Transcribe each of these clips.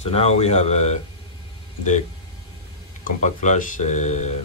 So now we have uh, the compact flash uh,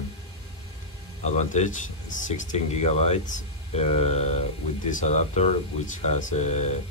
Advantech 16 gigabytes uh, with this adapter which has uh,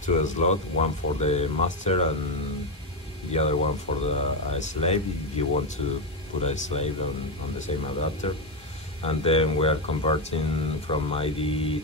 two slots one for the master and the other one for the slave if you want to put a slave on, on the same adapter. And then we are converting from IDE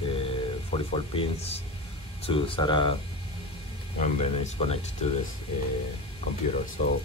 uh, 44 pins to SATA and then it's connected to this uh, computer. So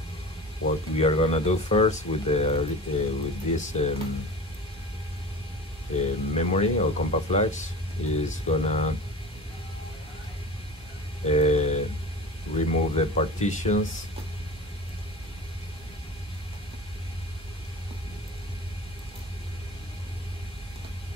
what we are gonna do first with the uh, with this um, uh, memory or compact flash is gonna uh, remove the partitions.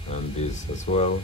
And this as well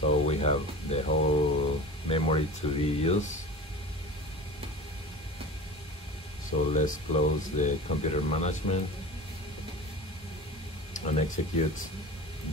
so we have the whole memory to be used. So let's close the computer management and execute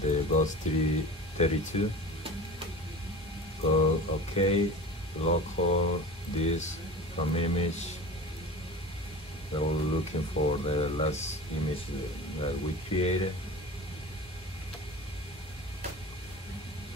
the Ghost 32 go OK local this from image we're looking for the last image that we created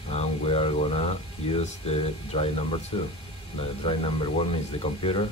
and we are gonna use the drive number two. The drive number one is the computer.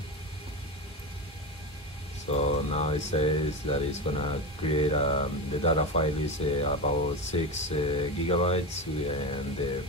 So now it says that it's gonna create um, the data file is uh, about six uh, gigabytes and the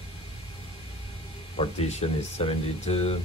partition is 72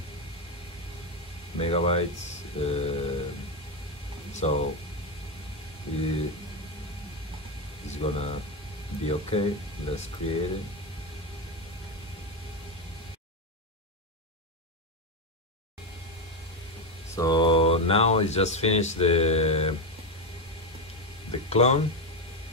megabytes uh, so it is gonna be okay. Let's create it so now it's just finished the the clone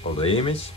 of the image.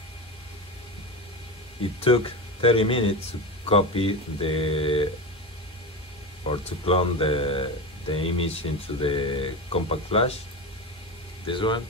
It took 30 minutes to copy the or to clone the the image into the compact flash this one.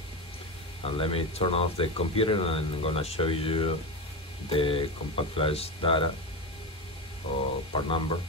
And let me turn off the computer and I'm gonna show you the compact flash data or part number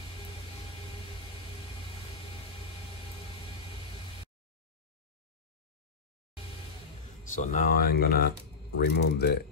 so now I'm gonna remove the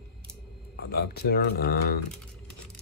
adapter and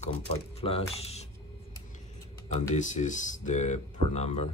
compact flash. And this is the per number.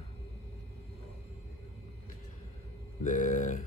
The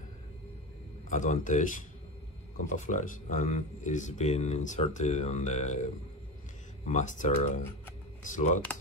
Advantech compact flash. And it's been inserted on the master uh, slot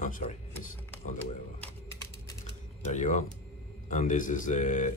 oh, sorry, it's on the way over. There you go. And this is the,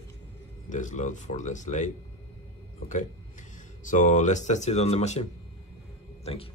the slot for the slave. Okay. So let's test it on the machine. Thank you.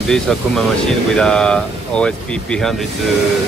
This Okuma machine with a OSP P100 to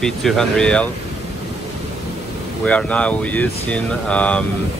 P200L. We are now using um,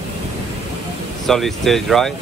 solid state drive.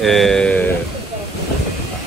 Uh,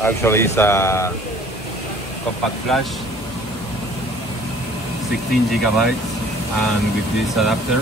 actually, it's a compact flash 16 gigabytes and with this adapter.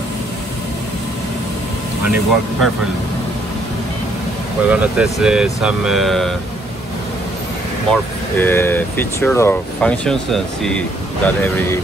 And it worked perfectly. We're gonna test uh, some uh, more uh, features or functions and see that every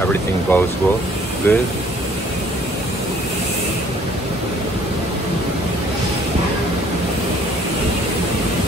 everything goes well good.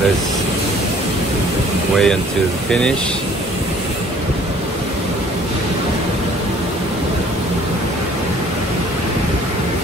Let's way until the finish.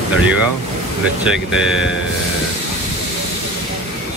There you go. Let's check the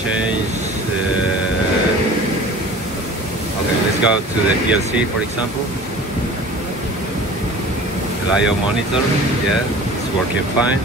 change. Uh, okay, let's go to the PLC for example. The IO monitor, yeah, it's working fine.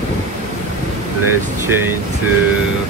Let's change to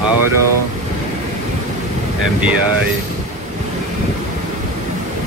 auto, MDI,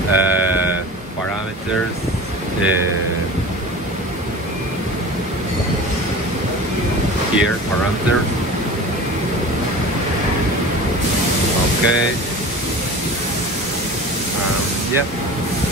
uh, parameters uh, here parameters okay um, yeah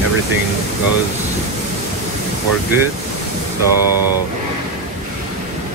everything goes for good. So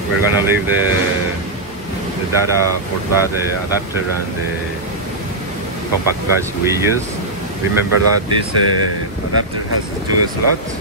we're gonna leave the the data for that adapter and the compact flash we use. Remember that this uh, adapter has two slots.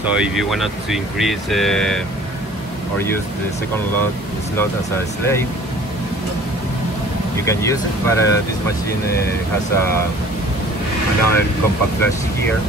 So if you wanted to increase uh, or use the second slot, slot as a slave, you can use it. But uh, this machine uh, has a, another compact flash here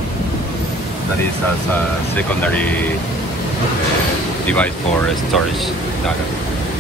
that is as a secondary uh, device for storage data,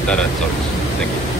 data storage. Thank you.